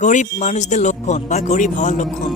গরিব মানুষদের লক্ষণ বা গরিব হওয়ার লক্ষণ।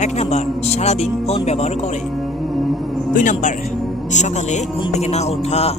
এক নাম্বার, সারাদিন ফোন ব্যবহার করে। দুই নাম্বার, সকালে ঘুম থেকে না ওঠা।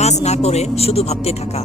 কাজ না করে শুধু ভাবতে থাকা।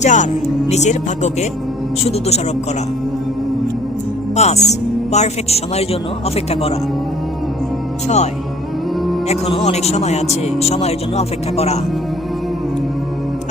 চার, নিজের ভাগ্যকে শুধু দোষারোপ করা। পাঁচ পারফেক্ট সময়ের জন্য অপেক্ষা করা। ছয়, এখনও অনেক সময় আছে, সময়ের জন্য অপেক্ষা করা।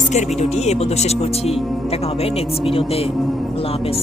আজকের ভিডিওটি এ পর্যন্ত শেষ করছি। দেখা হবে নেক্সট ভিডিওতে আল্লাহ হাফেজ।